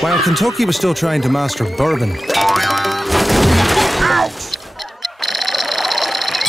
While Kentucky was still trying to master bourbon,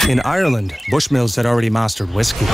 in Ireland, Bushmills had already mastered whiskey.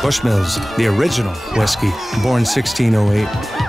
Bushmills, the original whiskey, born 1608.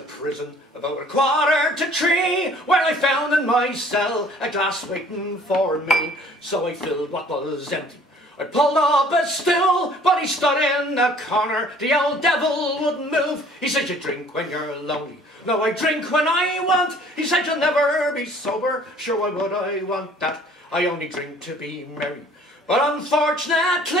Waiting for me. So I filled what was empty. I pulled up a stool, but he stood in the corner. The old devil wouldn't move. He said, You drink when you're lonely. No, I drink when I want. He said, You'll never be sober. Sure, why would I want that? I only drink to be merry. But unfortunately,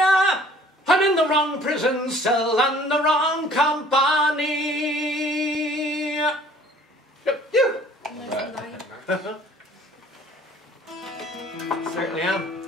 uh, I'm in the wrong prison cell and the wrong company. You. Certainly am.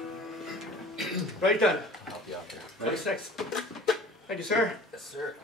right then. I'll help you out there. 26. Thank you, sir. Yes, sir.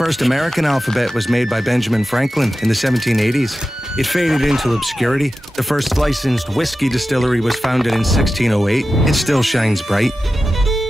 First American alphabet was made by Benjamin Franklin in the 1780s. It faded into obscurity. The first licensed whiskey distillery was founded in 1608. It still shines bright.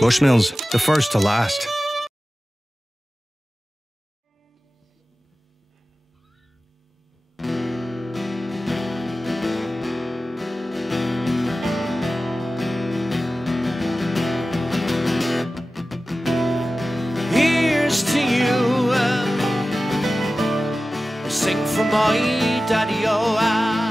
Bushmills, the first to last.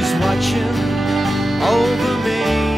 He's watching over me.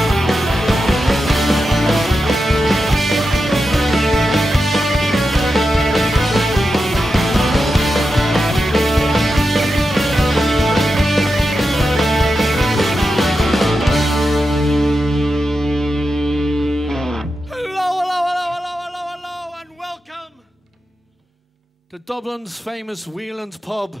Famous Whelan's pub.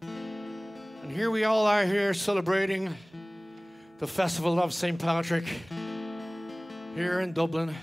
And here we all are here celebrating the festival of St. Patrick here in Dublin.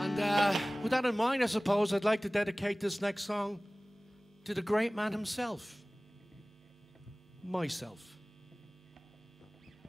And uh, with that in mind, I suppose I'd like to dedicate this next song to the great man himself, myself.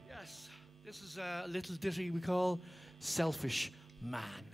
Yes, this is a little ditty we call Selfish Man.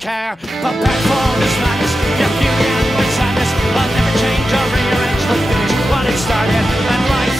Care. But back for this madness, your beauty and my sadness. I'll never change or rearrange the finish what it started. And life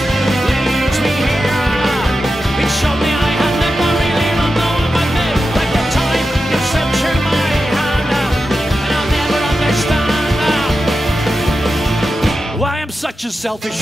leads me here. It showed me I had never really run on my bed. Like the time you slipped through my hand, and I'll never understand why I'm such a selfish.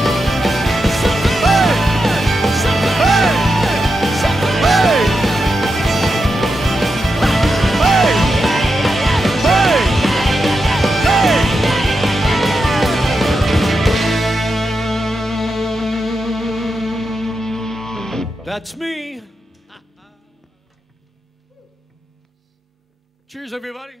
Cheers, everybody.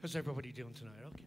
How's everybody doing tonight? Okay.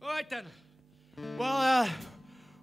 All right then. Well, uh,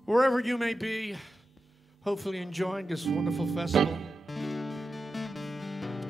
wherever you may be, hopefully enjoying this wonderful festival.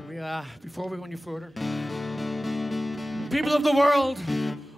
We, uh, before we go any further, people of the world,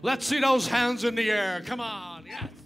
let's see those hands in the air. Come on, yes.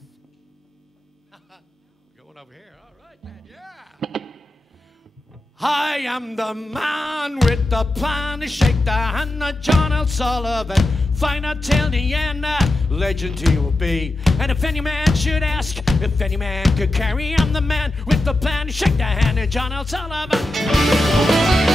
I am the man with the plan to shake the hand of John L. Sullivan. Find out till the end, uh, legend he will be. And if any man should ask if any man could carry, I'm the man with the plan to shake the hand of John L. Sullivan.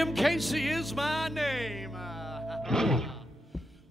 Jim Casey is my name.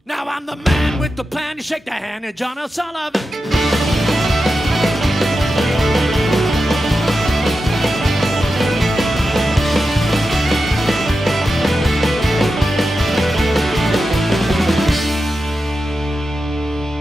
now I'm the man with the plan. You shake the hand of John L. Sullivan.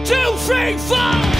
Two, three, four.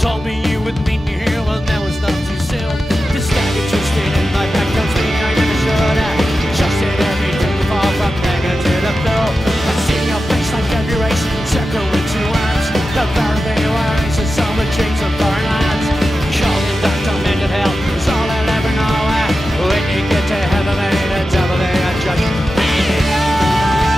told me you would meet me here, well now it's not too soon. This stay interested in life that comes me, I never should have. Just Trusted everything to fall from negative.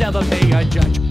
ever be a judge.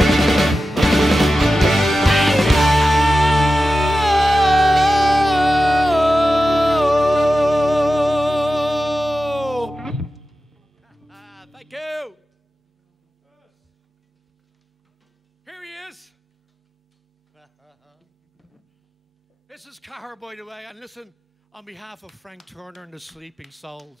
On behalf of Frank Turner and the Sleeping Souls,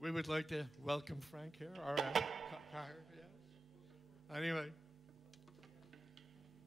we would like to welcome Frank here. Uh, Car, yeah. Anyway.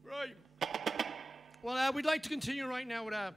Right. Well, uh, we'd like to continue right now with a,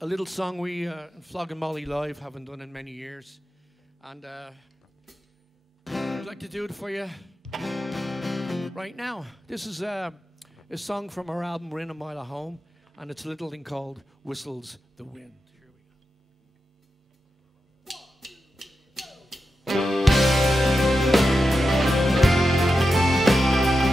a little song we, uh, Flogging Molly Live, haven't done in many years. And uh, I'd like to do it for you right now. This is uh, a song from our album, Within a Mile of Home and it's a little thing called Whistles the Wind.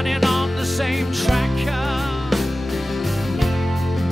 running on the same track.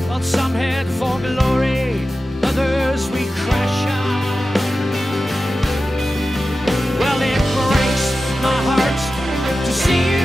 while some head for glory, others we crash. Well, it breaks my heart to see you.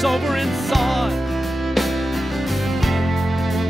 sober and thought.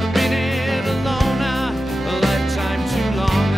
A minute alone, a lifetime too long.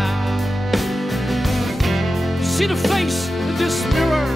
I see the face in this mirror,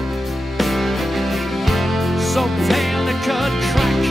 so pale it could crack.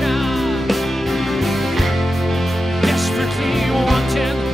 Desperately wanting.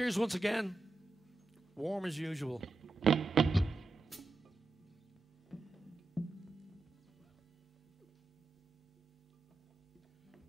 Cheers once again. Warm as usual.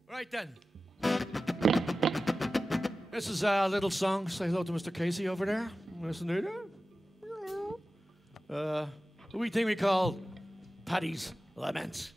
Right then. This is a little song. Say hello to Mr. Casey over there. Listen to that. Uh, we think we call Paddy's Laments.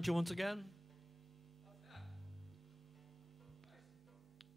you, once again?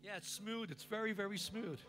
Yeah, it's smooth. It's very, very smooth.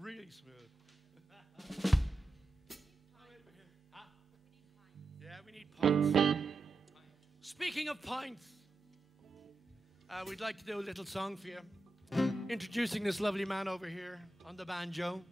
Really smooth. yeah, we need pints. Speaking of pints, uh, we'd like to do a little song for you. Introducing this lovely man over here on the banjo.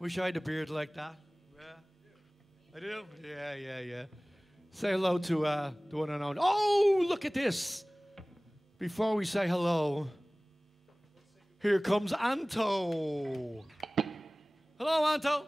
Wish I had a beard like that. Yeah. I do? Yeah, yeah, yeah. Say hello to uh, the one unknown. Oh, look at this. Before we say hello, here comes Anto. Hello, Anto.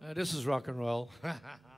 Uh, this is rock and roll.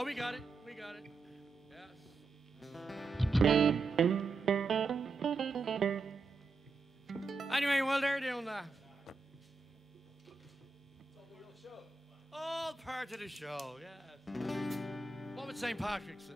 Oh, we got it. We got it. Yes. Anyway, well, they're doing that. All part of the show, yes. What would St. Patrick say?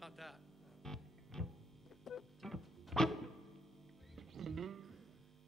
Not that. Not that.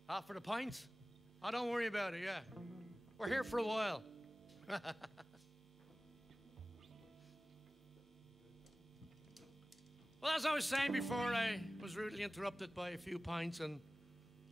Half for the pints? I oh, don't worry about it, yeah. We're here for a while. Well, as I was saying before, I was rudely interrupted by a few pints and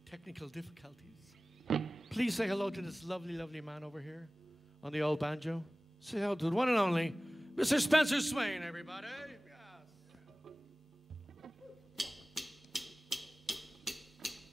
technical difficulties. Please say hello to this lovely, lovely man over here on the old banjo. Say hello to the one and only Mr. Spencer Swain, everybody.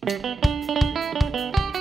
Yes.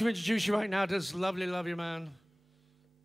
to introduce you right now to this lovely, lovely man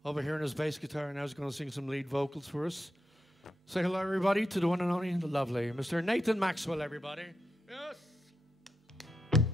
over here on his bass guitar, and I was going to sing some lead vocals for us. Say hello, everybody, to the one and only, the lovely Mr. Nathan Maxwell, everybody. Yes.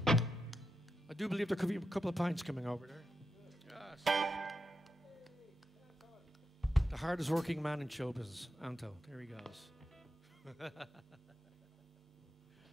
I do believe there could be a couple of pints coming over there. Yes. The hardest working man in show business, Anto. There he goes.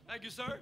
Thank you, sir.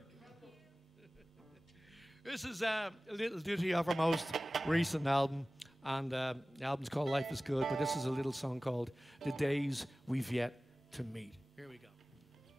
This is uh, a little ditty of our most recent album, and uh, the album's called Life is Good, but this is a little song called The Days We've Yet to Meet. Here we go.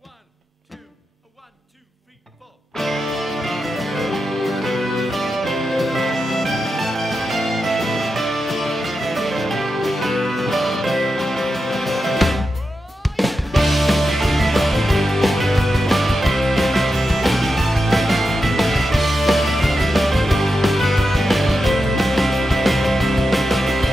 One, two, one, two, three, four.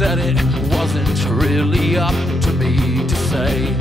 Said it wasn't really up to me to say.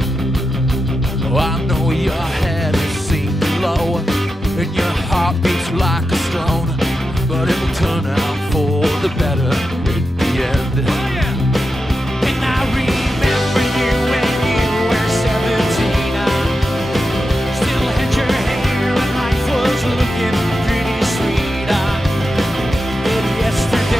Oh, I know your head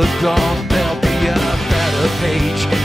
the dawn, there'll be a better page.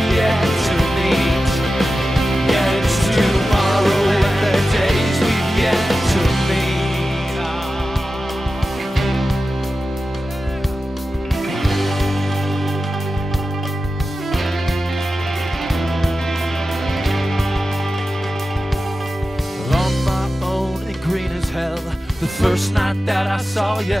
Saw you,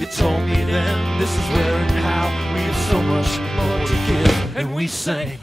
you told me then this is where and how we have so much more to give, and we sang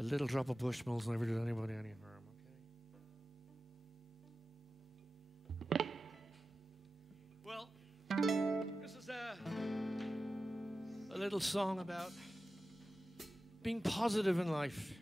A little drop of Bushmills never did anybody any harm, okay? Well, this is a, a little song about being positive in life,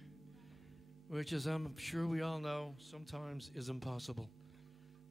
which, as I'm sure we all know, sometimes is impossible.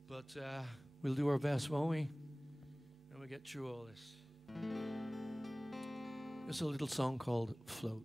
But uh, we'll do our best, won't we? And we get through all this. It's a little song called Float.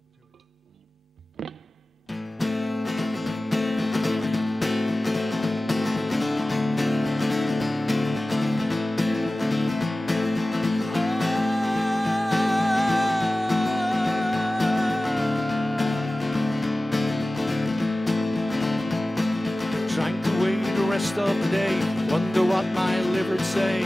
Rest of the day. Wonder what my liver'd say.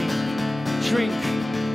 Drink,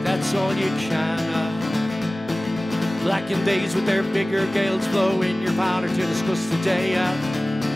that's all you can. Uh, blackened days with their bigger gales blow in your powder to discuss the day. Uh,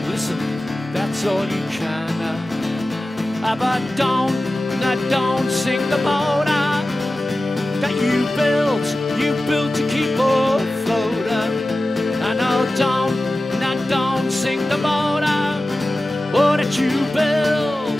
listen, that's all you can. Uh, uh, but don't, don't sing the boat that you built. You built to keep afloat. I know, don't, don't sing the boat. Uh, did you build?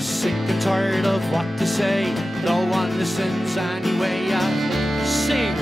Sick and tired of what to say, no one listens anyway. Uh, sing,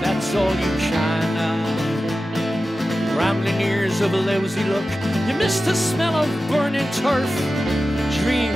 that's all you can. Rambling years of a lousy look. You miss the smell of burning turf. Dream,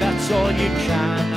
that's all you can.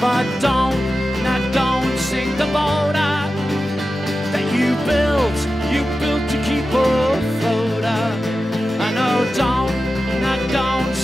But don't, not don't sing the boat that you built, you built to I know, don't, not don't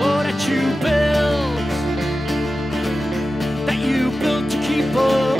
oh, that you built, that you built to keep.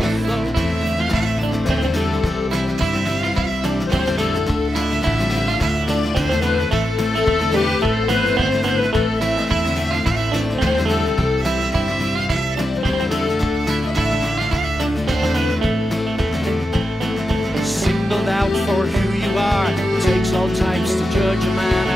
Judge a man.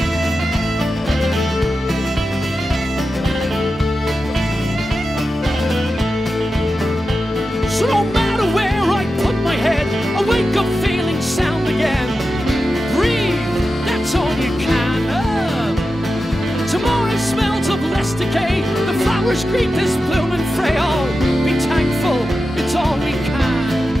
Flowers greet this blooming frail. Be thankful, it's all we can.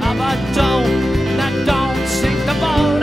But don't, that don't sink the boat.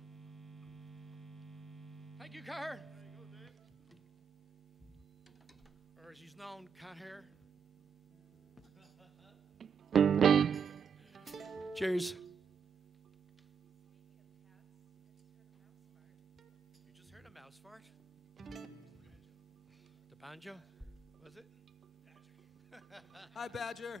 Badger.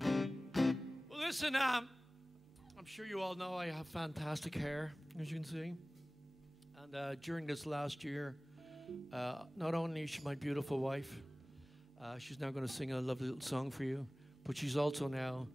Well, listen, um, I'm sure you all know I have fantastic hair, as you can see. And uh, during this last year, uh, not only is she my beautiful wife, uh, she's now going to sing a lovely little song for you, but she's also now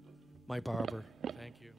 my barber. Thank you.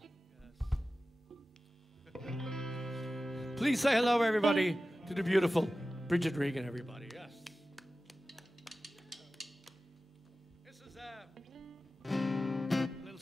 Yes. Please say hello, everybody, to the beautiful Bridget Regan, everybody.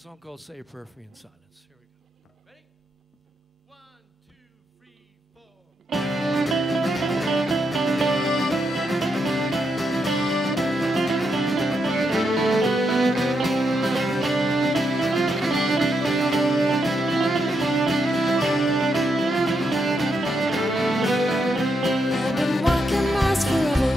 song called Say a Prayer for Me in Silence.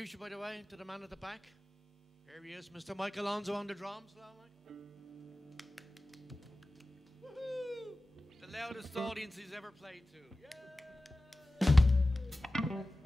introduce you, by the way, to the man at the back. Here he is, Mr. Mike Alonso on the drums. The loudest audience he's ever played to.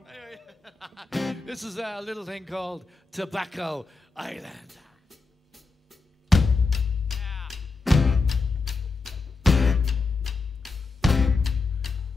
Anyway, this is a little thing called Tobacco Island.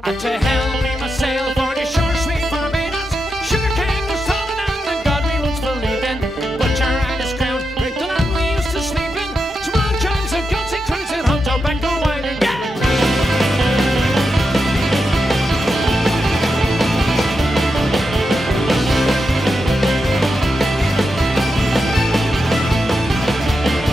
I to hell me myself on the short sweet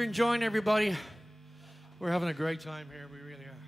you're enjoying everybody. We're having a great time here. We really are.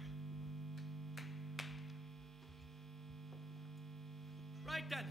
Right then.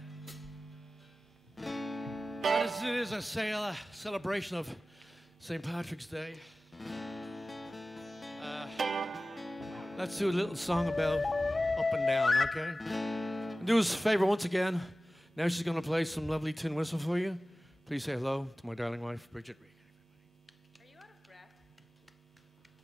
this is a celebration of St. Patrick's Day. Uh, let's do a little song about up and down, okay? And do us a favor once again. Now she's going to play some lovely tin whistle for you. Please say hello to my darling wife, Bridget Regan.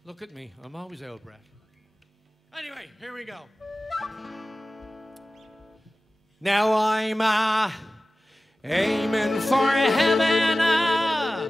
Look at me. I'm always out of breath. Anyway, here we go. Now I'm uh, aiming for heaven, uh,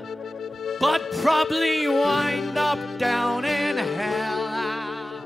but probably wind up down in hell. Uh,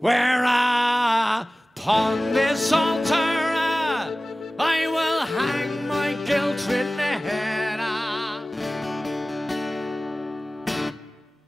where uh, upon this altar uh, I will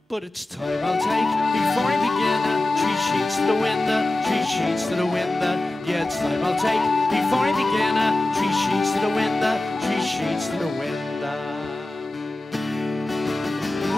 But it's time I'll take before I begin. Three sheets to the window, three sheets to the window. Yeah, it's time I'll take before I begin. Three sheets to the window, three sheets to the window.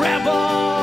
Rebel!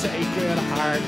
Sacred Heart.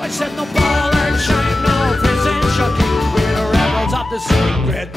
I said no baller chime, no prison shocking. We're the rebels of the sacred.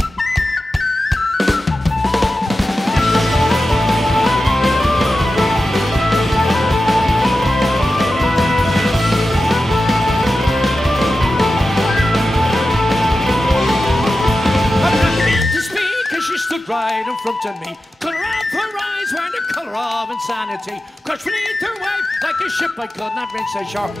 Of insanity. Crushed beneath her wave like a ship I could not reach the shore. A little.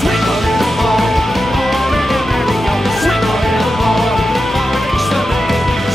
Swing a little to.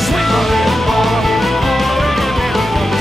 Swing a little.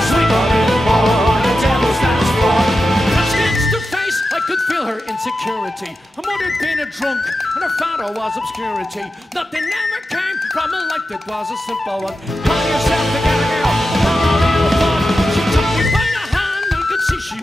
Swing a little more, the devil's against her face, I could feel her insecurity. Her mother'd been a drunk, and her father was obscurity. Nothing ever came from a life that was a simple one. Pull yourself together, girl.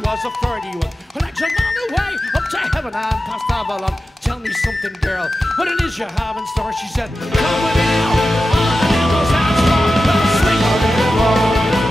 Was a 31. Her legs on the way up to heaven and past Avalon. Um, tell me something, girl. What it is you have in store? She said, Come with me now. On devil's dance floor. Swing a little more.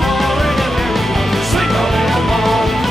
more in the merry-go. Swing a little more.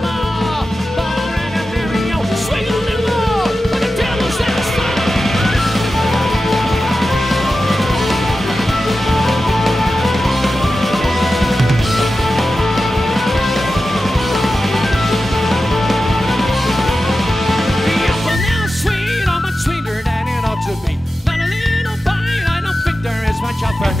each other.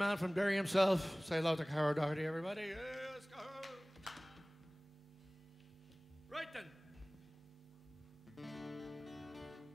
Man from Derry himself. Say hello to Cara Doherty, everybody. Yes, go. Right then.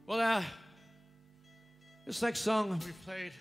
Well, uh, this next song we've played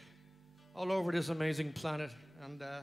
all over this amazing planet, and uh,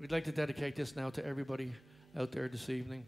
we'd like to dedicate this now to everybody out there this evening,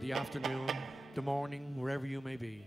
the afternoon, the morning, wherever you may be.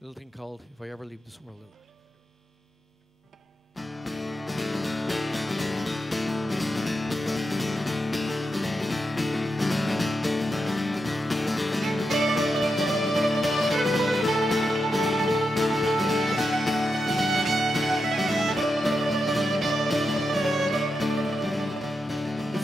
little thing called If I Ever Leave This World. If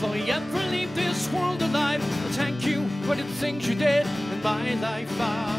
I ever leave this world alive, I'll thank you for the things you did in my life. ah.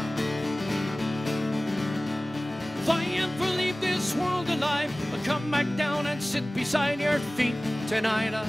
I this world alive, I'll come back down and sit beside your feet tonight. ah.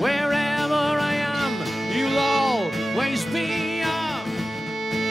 Wherever I am, you'll always be ah,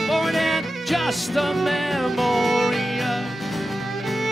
more than just a memory. ah.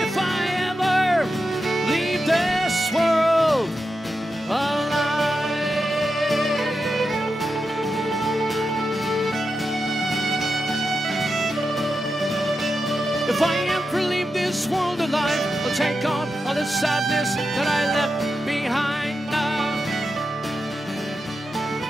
If I ever leave this world alive. If I world alive, I'll take on all the sadness that I left behind now.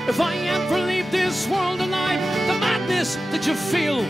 If I ever leave this world alive, the madness that you feel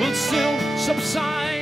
will still subside.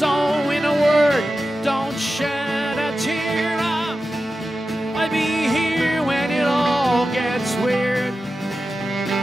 So, in a word, don't shed a tear. I'll be here when it all gets weird.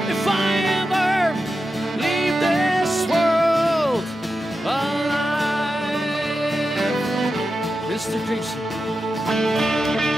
If I Mr. Jason.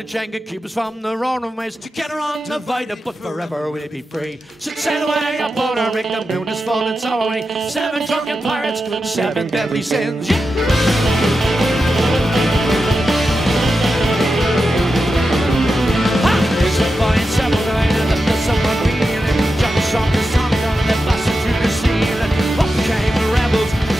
And can keep us from the wrong ways. Together on the vita, but forever we'll be free. So sail away on ring, the moon is falling so away. Seven drunken pirates, seven deadly sins. Yeah.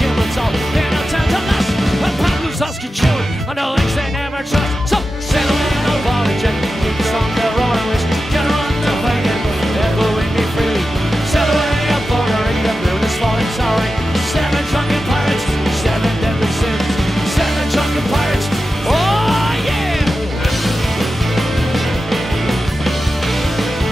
human soul. They're not time to lust, but problems us can chew on the links they never trust. So settle in the bar keep on their own.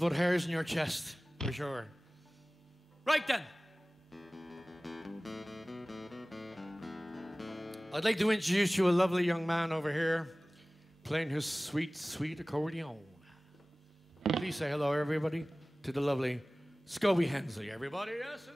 put hairs in your chest, for sure. Right then. I'd like to introduce you a lovely young man over here playing his sweet, sweet accordion. Please say hello, everybody, to the lovely Scobie Hensley. Everybody, yes,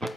indeed.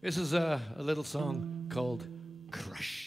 this is a, a, little song called Crush.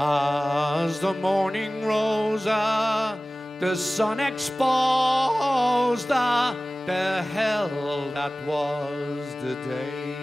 As the morning rose, uh, the sun exposed uh, the hell that was the day.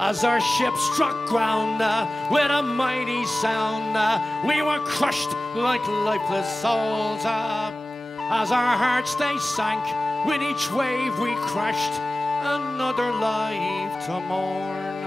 As our ship struck ground uh, with a mighty sound, uh, we were crushed like lifeless souls. as our hearts they sank, with each wave we crashed, another life to mourn.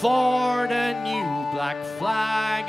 For the new black flag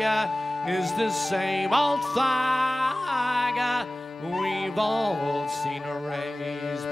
is the same old flag. We've all seen raised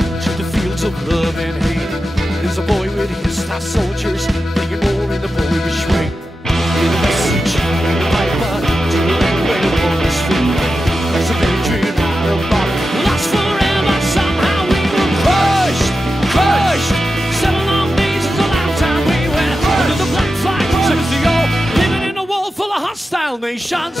Sean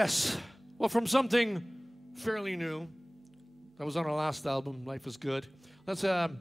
yes. Well, from something fairly new that was on our last album, Life is Good, let's um,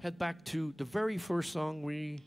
head back to the very first song we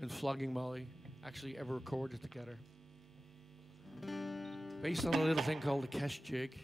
and Flogging Molly actually ever recorded together. Based on a little thing called the Kesh Jig.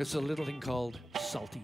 It's a little thing called Salty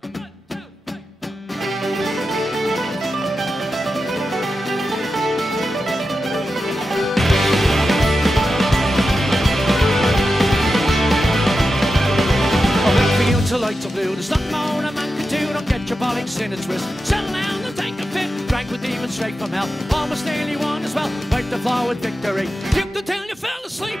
lights are blue. There's nothing more a man can do. Don't get your bollocks in a twist. Settle down and take a fit. Drank with demons straight from hell. Almost nearly won as well. Wipe the floor with victory. Puked until you fell asleep.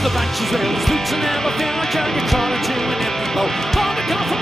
The banshees rail. The boots and never feel like you're crawling to an empty boat. Called a call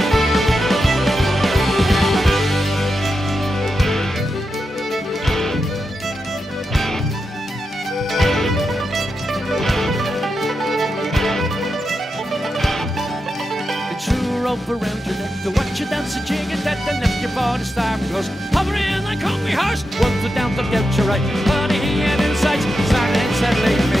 to watch you dance a jig and that they left you for the starving goes hovering like hungry horse. One foot down, out your right. Honey, he had insights, started and leave me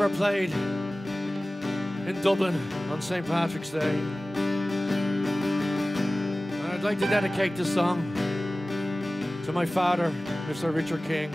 ever played in Dublin on St. Patrick's Day. And I'd like to dedicate this song to my father, Mr. Richard King,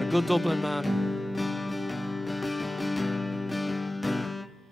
a good Dublin man.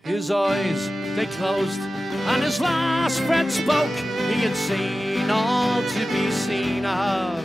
His eyes, they closed, and his last breath spoke. He had seen all to be seen of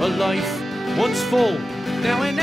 a life once full, now an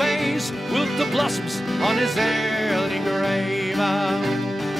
vase with the blossoms on his early grave.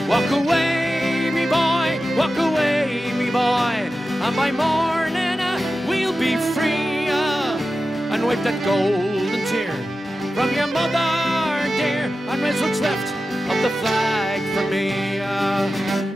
Walk away, me boy, walk away, me boy, and by morning uh, we'll be free. ah, and wipe that golden tear from your mother, dear, and raise what's left of the flag for me. ah.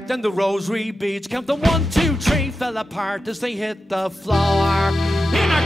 Then the rosary beads count the one, two, three, fell apart as they hit the floor.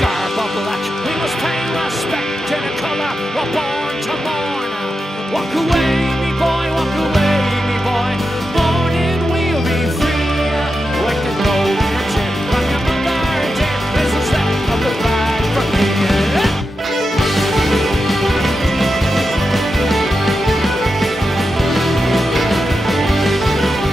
Garb of black, we must pay respect to the color we're born to mourn. Walk away,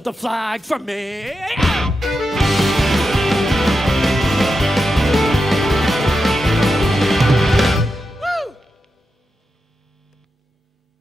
of the flag for me. Woo!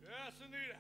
Yes, indeed.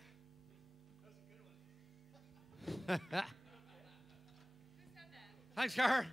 Thanks, Gar.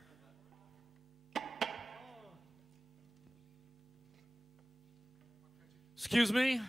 Excuse me.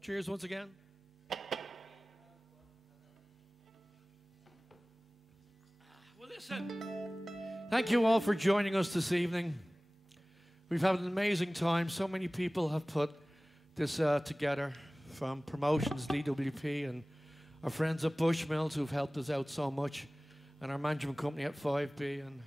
Cheers once again. Listen. Thank you all for joining us this evening. We've had an amazing time. So many people have put this uh, together from Promotions, DWP, and our friends at Bushmills who've helped us out so much, and our management company at 5B. And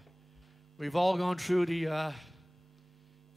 we've all gone through the, uh,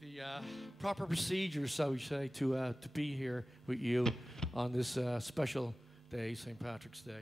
the uh, proper procedures, so we say, to, uh, to be here with you on this uh, special day, St. Patrick's Day.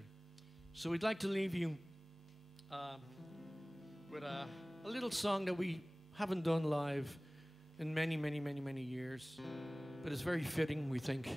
So we'd like to leave you um, with a, a little song that we haven't done live in many, many, many, many years, but it's very fitting, we think.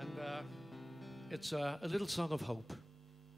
And uh, it's uh, a little song of hope,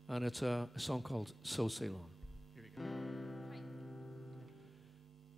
and it's a, a song called So Ceylon. Here we go.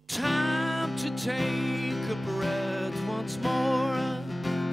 Time to take a breath once more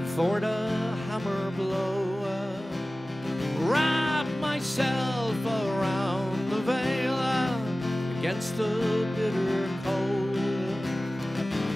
before the hammer blow. Wrap myself around the bitter cold.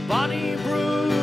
Body bruised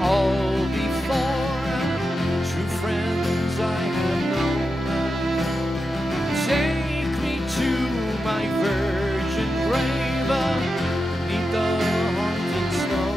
all before true friends I have known. Take me to my virgin grave beneath the haunting snow.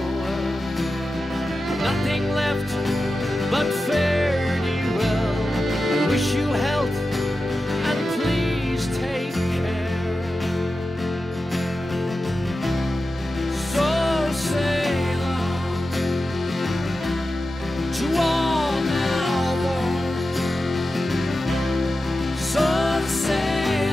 Nothing left but fare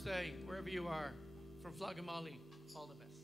St. Patrick's Day wherever you are. From Flogging Molly, all the best.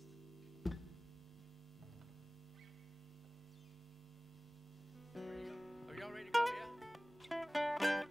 Are you all ready to go? Yeah.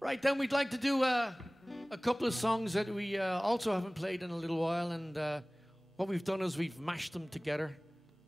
Right then, we'd like to do uh, a couple of songs that we uh, also haven't played in a little while, and uh, what we've done is we've mashed them together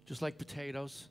just like potatoes.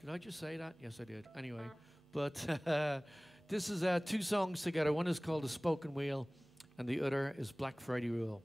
Did I just say that? Yes, I did. Anyway, but this is uh, two songs together. One is called The Spoken Wheel, and the other is Black Friday Rule.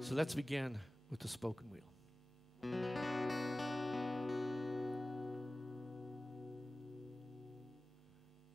So let's begin with The Spoken Wheel.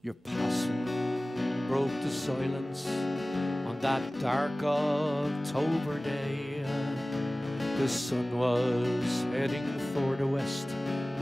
Your passing broke the silence on that dark October day. The sun was heading for the west,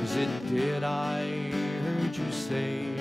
as it did I heard you say.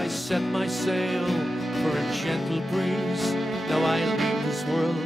I set my sail for a gentle breeze. Now I leave this world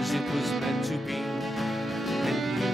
as it was meant to be. And you,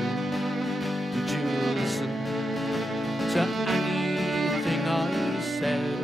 did you listen to anything I said?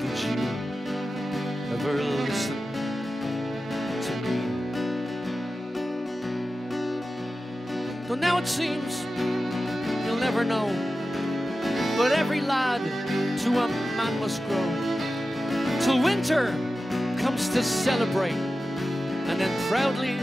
Did you ever listen to me? Though now it seems you'll never know, but every lad to a man must grow. Till winter comes to celebrate, and then proudly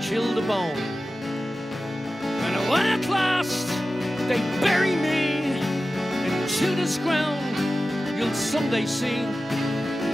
chill the bone. And when at last they bury me into this ground, you'll someday see.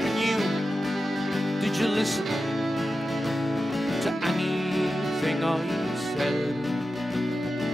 And you, did you listen to anything I said?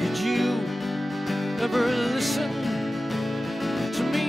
Did you ever listen to me?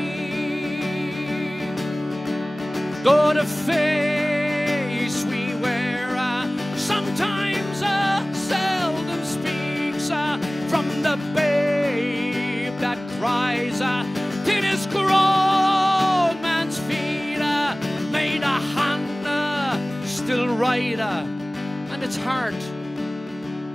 The face we wear uh, sometimes uh, seldom speaks uh, from the babe that cries uh, till his grown man's feet uh, made a hand uh, still right and its heart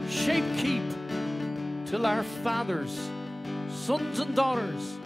shape keep till our fathers, sons and daughters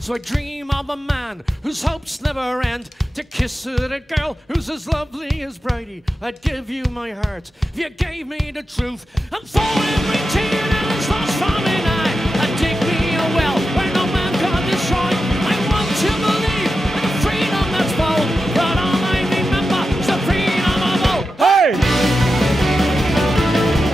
So I dream of a man whose hopes never end. To kiss a girl who's as lovely as Brady. I'd give you my heart if you gave me the truth. And for every tear that is lost from an eye, and dig me a well where no man can destroy.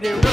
Do.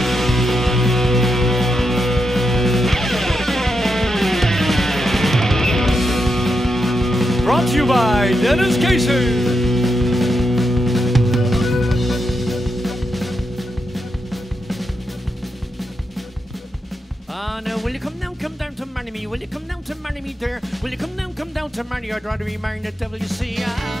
Mary Martin at WCI.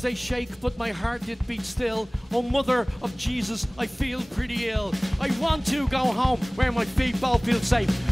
they shake, but my heart did beat still. Oh, mother of Jesus, I feel pretty ill. I want to go home where my feet both feel safe.